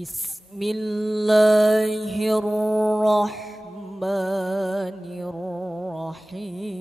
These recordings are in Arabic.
بسم الله الرحمن الرحيم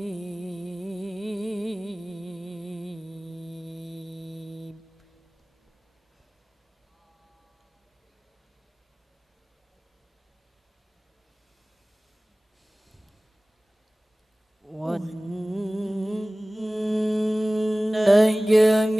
والنجم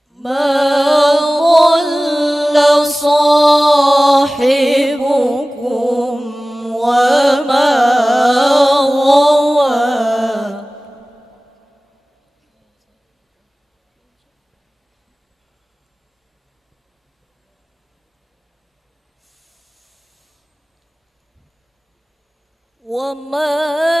我们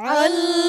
Allah.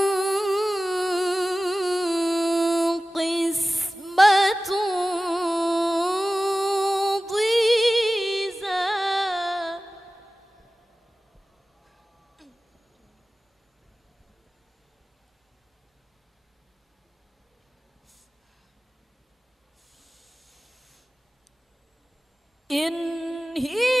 إن هي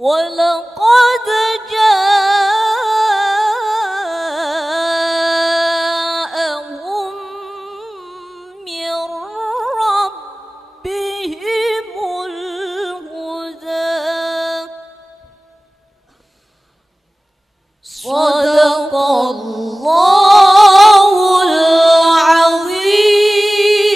ولقد جاءهم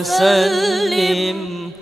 وسلم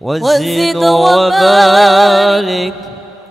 وزد وبارك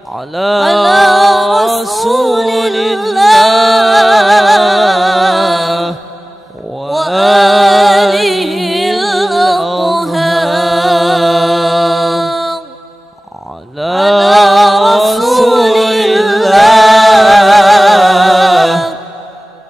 على, رسول الله وآله الأطهار على رسول الله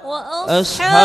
وأصحابه